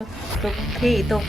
ตุกที่ตุก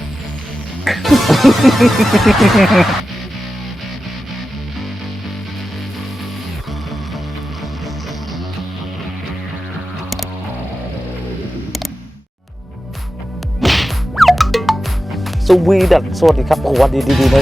สวีดันสวัสดีครับโอ้โหวันดีดีดีนะ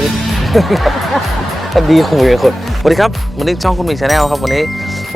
วันดีคุยกับคนสวัสดีครับ วันนี้ช่องคุณมีชาแนลครับ วันนี้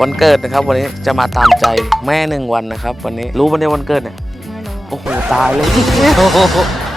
วันเกิดนะครับ วันนี้จะมาตามใจแม่หนึ่งวันนะครับ วันนี้รู้วันนี้วันเกิดเนี่ย โอ้โห ตายเลย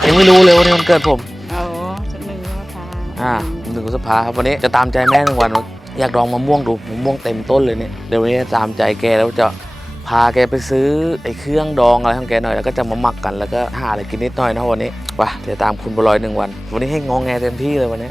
ยังไม่รู้เลยวันนี้วันเกิดผมเอาสักหนึ่งแล้วทาอ่าหนึ่งพฤษภาครับวันนี้จะตามใจแม่หนึ่งวันอยากลองมะม่วงดูมะม่วงเต็มต้นเลยเนี่ยเดี๋ยววันนี้จะตามใจแกแล้วจะพาแกไปซื้อไอ้เครื่องดองอะไรของแกหน่อยแล้วก็จะมาหมักกันแล้วก็หาอะไรกินนิดหน่อยนะวันนี้ไปเดี๋ยวตามคุณบรอยหนึ่งวัน วันนี้ให้งองแงเต็มที่เลยวันนี้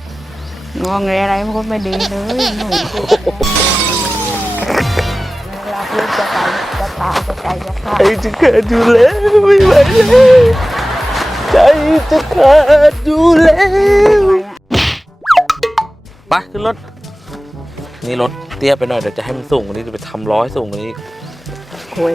งอแงอะไรมันก็ไม่ดีเลยหนุ่มเวลาพูดจะไปจะ ตายจะใจจะขาดใจจะขาดอยู่แล้วไม่ไหวแล้วใจจะขาดอยู่แล้วไปขึ้นรถ นี่รถเตี้ยไปหน่อยเดี๋ยวจะให้มันสูงกว่านี้จะไปทำร้อยสูงกว่านี้คุย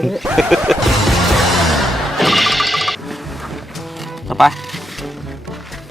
ต่อไป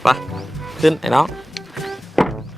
ไปขึ้นไอ้น้อง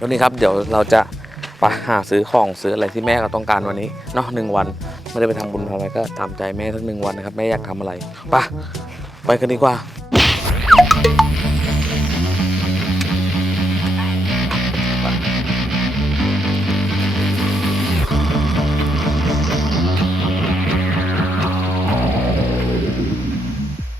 วันนี้ครับเดี๋ยวเราจะ ไปหาซื้อของซื้ออะไรที่แม่เขาต้องการวันนี้เนาะหนึ่งวันไม่ได้ไปทำบุญทำอะไรก็ตามใจแม่ทั้งหนึ่งวันนะครับแม่อยากทำอะไรไปไปกันดีกว่า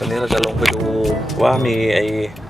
ตอนนี้เราจะลงไปดูว่ามีไอ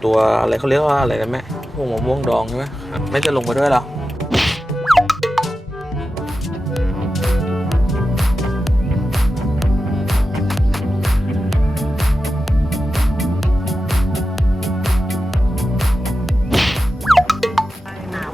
ตัวอะไรเขาเรียกว่าอะไรนะแม่พวกมะม่วงดองใช่ไหมแม่จะลงไปด้วยเหรอ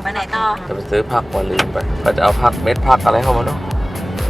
ไปไหนต่อจะไปซื้อผักวันลืมไปเราจะเอาผักเม็ดผักอะไรเข้ามาเนาะ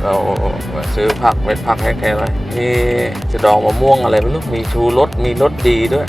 เราซื้อผักเม็ดผักให้แกไว้นี่จะดองมะม่วงอะไรไม่รู้มีชูรสมีรสดีด้วย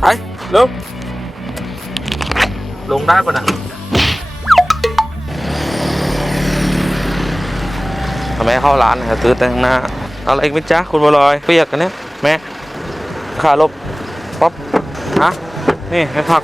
ไปเร็วลงได้ปะนะทำไมเข้าร้านนะซื้อแต่ข้างหน้าเอาอะไรอีกไหมจ๊ะคุณบัวลอยเปียกกันเนี่ยแม่ขาลบป๊อปฮะนี่ให้ผัก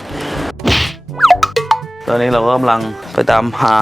ตอนนี้เราก็กำลัง ไปตามหา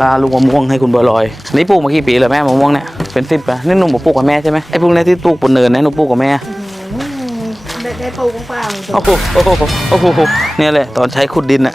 ลาลูกมะม่วงให้คุณบัวลอยนี่ปลูกมากี่ปีแล้วแม่มะม่วงเนี่ยเป็นสิบปะนี่หนุ่มปลูกกับแม่ใช่ไหมไอ้พวกนี้ที่ปลูกบนเนินเนี่ยหนูปลูกกับแม่ได้ได้ปูกเปล่าโอ้โหโอ้โหโอ้โหเนี่ยแหละตอนใช้ขุดดินอะ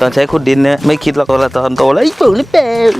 ตอนใช้ขุดดินเนี่ยไม่คิดหรอกตอนตอนโตแล้วไอ้ยปลูกนี่เปล่า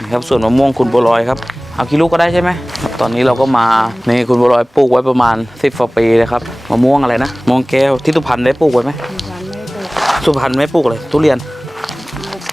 นี่ครับส่วนมะม่วงคุณบัวลอยครับเอากี่ลูกก็ได้ใช่ไหม ตอนนี้เราก็มานี่คุณบัวลอยปลูกไว้ประมาณสิบกว่าปีเลยครับ มะม่วงอะไรนะมะม่วงแก้วที่สุพรรณได้ปลูกไว้ไหมมันไม่ได้ สุพรรณไม่ปลูกเลย ทุเรียน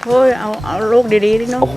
เฮ้ยเอาเอาลูกดีๆดิเนาะโอ้โห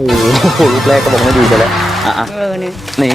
ลูกแรกก็บอกไม่ดีไปแล้วอะเออนี่ๆนี่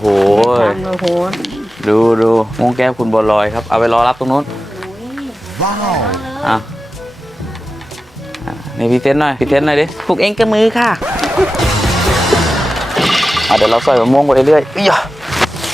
โหยทำเลยโหดูดูมงแก้วคุณบัวลอยครับ เอาไปรอรับตรงนู้นว้าวอะอะนี่พรีเซนต์หน่อยพรีเซนต์หน่อยดิปลูกเองกับมือค่ะอะเดี๋ยวเราใส่มะม่วงไปเรื่อยๆอีหยะ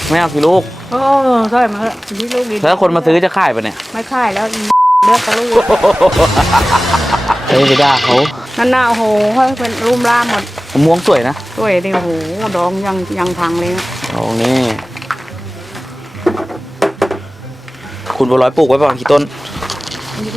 ไม่เอากี่ลูกโอ้ใช่มาเถอะนี่ลูกดีแล้วคนมาซื้อจะขายปะเนี่ย ไม่ค่ายแล้วอีเลือกกระลูกเฮ้ยไปด่าเขานั่นน่ะโอ้โหให้เป็นรูมร่ามหมดมะม่วงสวยนะด้วยดิโอ้โหดองยังยังพังเลยนะโอ้นี่คุณบัวลอยปลูกไว้ประมาณกี่ต้น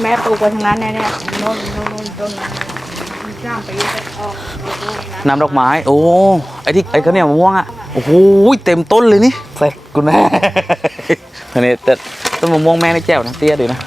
แม่ปลูกไว้ทั้งนั้นเนี่ยเนี่ยโน่นโน่นโน่นต้นนั้นจ้างไปจะออกดอกนะน้ำดอกไม้ โอ้ไอ้ที่ไอ้ข้าวเหนียวมะม่วงอะโอ้โหเต็มต้นเลยนี่เสร็จคุณแม่ อันนี้แต่ต้นมะม่วงแม่ในแจ่วนะเตี้ยดีนะ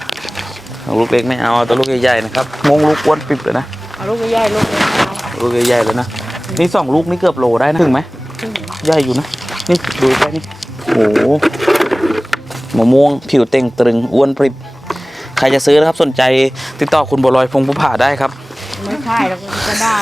เอาลูกเล็กไม่เอาเอาตัวลูกใหญ่ๆนะครับมงลูกอ้วนปิบเลยนะเอาลูกใหญ่ๆลูกเล็กเอาลูกใหญ่ๆเลยนะนี่สองลูกนี่เกือบโลได้นะถึงไหมใหญ่อยู่นะนี่ดูแค่นี้โอ้โหมะม่วงผิวเต่งตรึงอ้วนปริบใครจะซื้อนะครับสนใจติดต่อคุณบัวลอยพงผู้ผ่าได้ครับไม่ค่ายแล้วก็ได้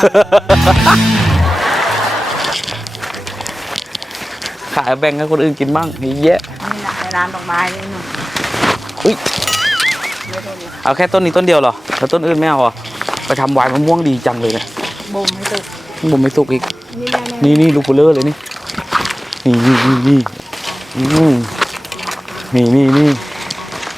ขายแบ่งให้คนอื่นกินบ้างเยอะแยะนี่นะในร้านดอกไม้นี่หนูอุ้ยไม่ต้นนี้ เอาแค่ต้นนี้ต้นเดียวเหรอแล้วต้นอื่นไม่เอาเหรอไปทำไวน์มะม่วงดีจังเลยเนะบ่มให้สุกผมไม่สุกอีกนี่แน่ๆนี่นี่ลูกเบลเลอร์เลยนี่ นี่นี่นี่นี่อืมนี่นี่นี่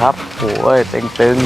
ครับโอ้ยเต็งตึง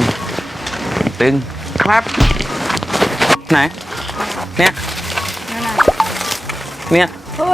ตึงครับไหน เนี่ยนั่นน่ะเนี่ยโอ้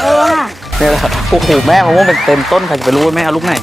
เออน่ะเนี่ยแหละโอ้โหแม่มะม่วงเป็นเต็มต้นใครจะไปรู้ว่าแม่เอาลูกไหน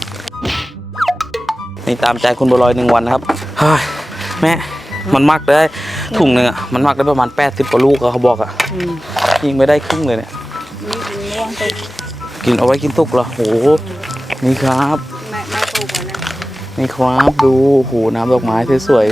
นี่ตามใจคุณบัวลอยหนึ่งวันนะครับเฮ้ยแม่มันมักได้ถุงหนึ่งอะมันมักได้ประมาณ 80กว่าลูกอะเขาบอกอะอืมยิงไม่ได้ครึ่งเลยเนี่ยนี่กินม่วงตุกกินเอาไว้กินตุกเหรอโอ้โหนี่ครับแม่แม่ปลูกไว้นะนี่ครับดูโอ้โหน้ำดอกไม้สวย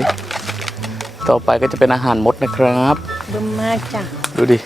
ๆต่อไปก็จะเป็นอาหารมดนะครับดุมมากจ้ะดูดิ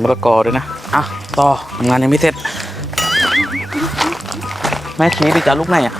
มะละกอด้วยนะอะต่องานยังไม่เสร็จ แม่ชี้ดิจ้าลูกไหนอะ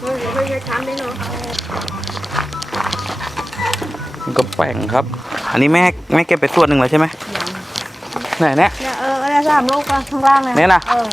เฮ้ยเฮ้ยทำได้เนาะมันก็แป่งครับ อันนี้แม่แม่เก็บไปส่วนหนึ่งแล้วใช่ไหมไหนเนี่ยเนี่ยเออเนี่ยสามลูกอะข้างล่างเลยเนี่ยนะเออ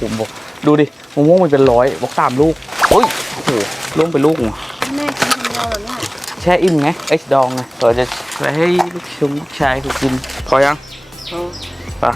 ผมบอกดูดิมะม่วงมันเป็นร้อยบอกสามลูกโอ้ยโอ้โหล่วงไปลูกว่ะแม่กินคนเดียวเหรอเนี่ยแช่อิ่มไงเอ็กดองไงเราจะไปให้ลูกชงลูกชายเขากินพอยังเออไปะ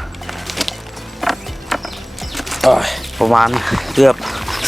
ประมาณเกือบ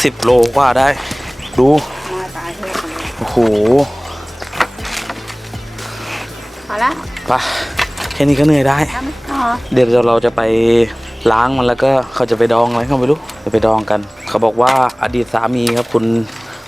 สิบโลกว่าได้ ดูมาตายเถอะโอ้โหพอละไปะแค่นี้ก็เหนื่อยได้ทำไหมอ๋อเดี๋ยวเราจะไปล้างมันแล้วก็เขาจะไปดองอะไรเขาไม่รู้จะไปดองกัน เขาบอกว่าอดีตสามีครับคุณ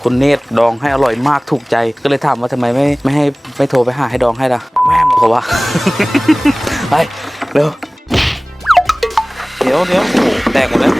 คุณเนตรดองให้อร่อยมากถูกใจ ก็เลยถามว่าทำไมไม่ไม่ให้ไม่โทรไปหาให้ดองให้ล่ะแม่บอกเขาว่าไปเร็วเดี๋ยวเดี๋ยวโอ้โหแตกหมดแล้ว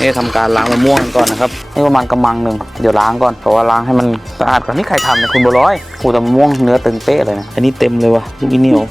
นี่ทำการล้างมะม่วงกันก่อนนะครับนี่ประมาณกำมังหนึ่งเดี๋ยวล้างก่อนเพราะว่าล้างให้มันสะอาดก่อนนี่ใครทำเนี่ยคุณบัวร้อยโอ้แต่มะม่วงเนื้อตึงเป๊ะเลยนะอันนี้เต็มเลยวะลูกอีเหนียว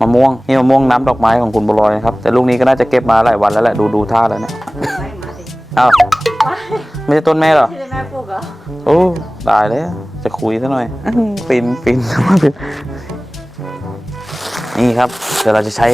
มะม่วงนี่มะม่วงน้ำดอกไม้ของคุณบัวลอยนะครับแต่ลูกนี้ก็น่าจะเก็บมาหลายวันแล้วแหละดูดูท่าแล้วเนี่ยไม่มาสิอ้าวไม่ใช่ต้นแม่เหรอที่ได้แม่ปลูกเหรอ โอ้ตายแล้ว จะคุยซะหน่อยอื้อหือฟินฟินนี่ครับ เดี๋ยวเราจะใช้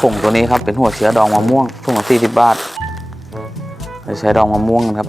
ผงตัวนี้ครับ เป็นหัวเชื้อดองมะม่วงถุงละสี่สิบบาทเราจะใช้ดองมะม่วงกันครับ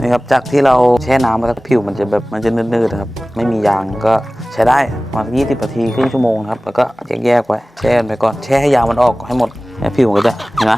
นี่ครับ จากที่เราแช่น้ำมาแล้วผิวมันจะแบบมันจะนืดๆนะครับ ไม่มียางก็ใช้ได้ประมาณ20นาทีครึ่งชั่วโมงนะครับ แล้วก็แยกๆไว้แช่ไปก่อน แช่ให้ยางมันออกให้หมดแล้วผิวมันก็จะเห็นไหม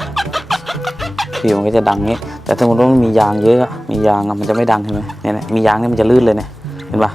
ผิวมันก็จะดังนี้ แต่ถ้าสมมติว่ามันมียางเยอะมียางมันจะไม่ดังใช่ไหมเนี่ยเนี่ยมียางเนี่ยมันจะลื่นเลยเนี่ยเห็นปะ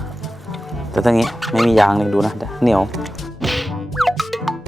แต่ถ้างี้ไม่มียางเลยดูนะเหนียว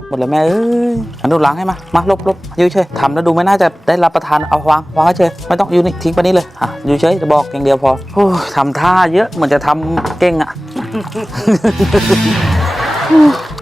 หมดเลยแม่เอ้ยอันดูล้างให้มามาลบลบอยูเฉยทำแล้วดูไม่น่าจะได้รับประทานเอาวางวางไว้เฉยไม่ต้องอยู่นี่ทิ้งไปนี่เลยอะอยู่เฉยจะบอกอย่างเดียวพอโอ้ยทำท่าเยอะเหมือนจะทำเก่งอะ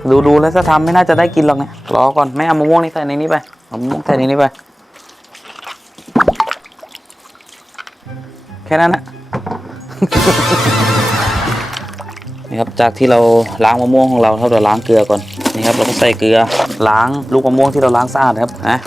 ดูดูแล้วถ้าทำไม่น่าจะได้กินหรอกเนี่ยรอก่อนแม่เอามะม่วงนี่ใส่ในนี้ไปเอามะม่วงใส่ในนี้ไป ค่นั้นนะนี่ครับจากที่เราล้างมะม่วงของเราครับเราล้างเกลือก่อนนี่ครับเราก็ใส่เกลือล้างลูกมะม่วงที่เราล้างสะอาดครับนะ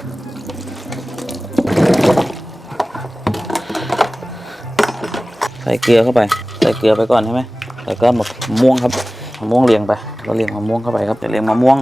ใส่เกลือเข้าไป ใส่เกลือไปก่อนใช่ไหมแล้วก็มะม่วงครับมะม่วงเรียงไปเราเรียงมะม่วงเข้าไปครับเดี๋ยวเรียงมะม่วง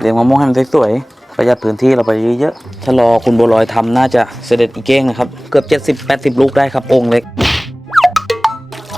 เรียงมะม่วงให้มันสวยๆประหยัดพื้นที่เราไปเยอะๆถ้ารอคุณบัวลอยทำน่าจะเสด็จอีเก้งนะครับ เกือบ70 80 ลูกได้ครับองค์เล็ก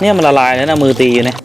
เนี่ยมันละลายแล้วนะมือตีอยู่เนี่ย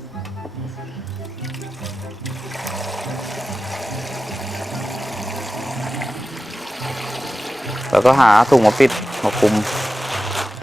แล้วก็หาถุงมาปิดมาคุม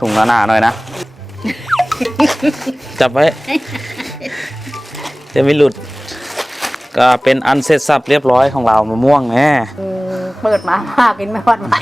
ถุงหนาๆหน่อยนะ จับไว้ จะไม่หลุด ก็เป็นอันเสร็จสับเรียบร้อยของเรามะม่วงแน่อืม เปิดมามากินไม่หวัดไหว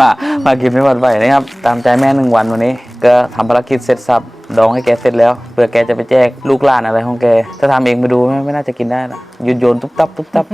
มามากินไม่หวั่นไหวนะครับ ตามใจแม่หนึ่งวันวันนี้ ก็ทำภารกิจเสร็จสับดองให้แกเสร็จแล้วเพื่อแกจะไปแจกลูกหลานอะไรของแก ถ้าทำเองไปดูไม่ไม่น่าจะกินได้นะหยุดโยนตุ๊บตับตุ๊บตับ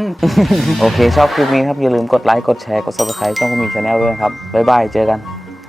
โอเค ชอบคลิปนี้ครับ อย่าลืมกดไลค์กดแชร์กด subscribe ช่องก็มีชาแนลด้วยนะครับบ๊ายบายเจอกัน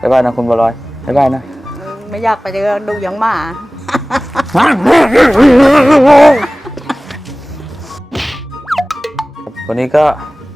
บ๊ายบายนะคุณบอลอยบ๊ายบายนะไม่อยากไปเจอดูอย่างหมาวันนี้ก็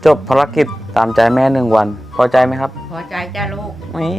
จบภารกิจตามใจแม่หนึ่งวัน พอใจไหมครับพอใจจ้าลูกนี่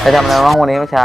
ไปทำอะไรบ้างวันนี้เมื่อเช้า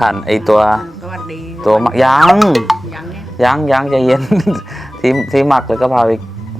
ขันไอตัวสวัสดีตัวหมักยังยังเนี่ยยังยังใจเย็น ที่ที่หมักแล้วก็พาไป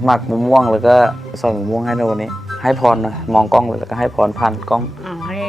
หมักมะม่วงแล้วก็ซอยมะม่วงให้ในวันนี้ ให้พรหนะมองกล้องเลยแล้วก็ให้พรผ่านกล้องอ่าให้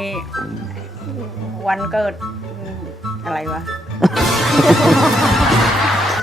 วันเกิดอืมอะไรวะ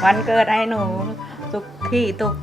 วันเกิดให้หนูสุขที่ตุก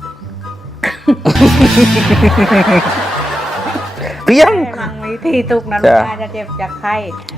เปี้ยง ให้มังมีที่ตุกนะลูจ้ะกนะจะเจ็บจากไข้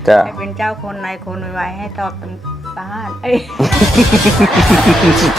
จ้ะ ให้เป็นเจ้าคนนายคนไวๆให้ตอบตำตาหานเอ้ย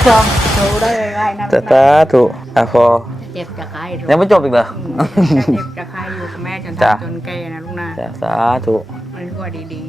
จอมโตได้ไวๆนะจะลูกตานะถูกอะพอเจ็บจากไข้ลูกยังไม่จบอีกเหรอ อืมจะเจ็บจากไข้อยู่กับแม่จนจ้ะ ทำจนแก่นะลูกนะจ้ะสาธุมันรั่วดี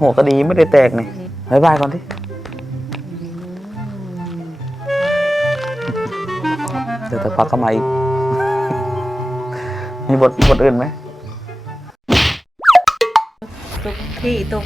หัวก็ดีไม่ได้แตกนี่บายบายก่อนที่ๆอืมเดี๋ยวจะพักก็มาอีก มีบทบทอื่นไหมตุกที่ตุก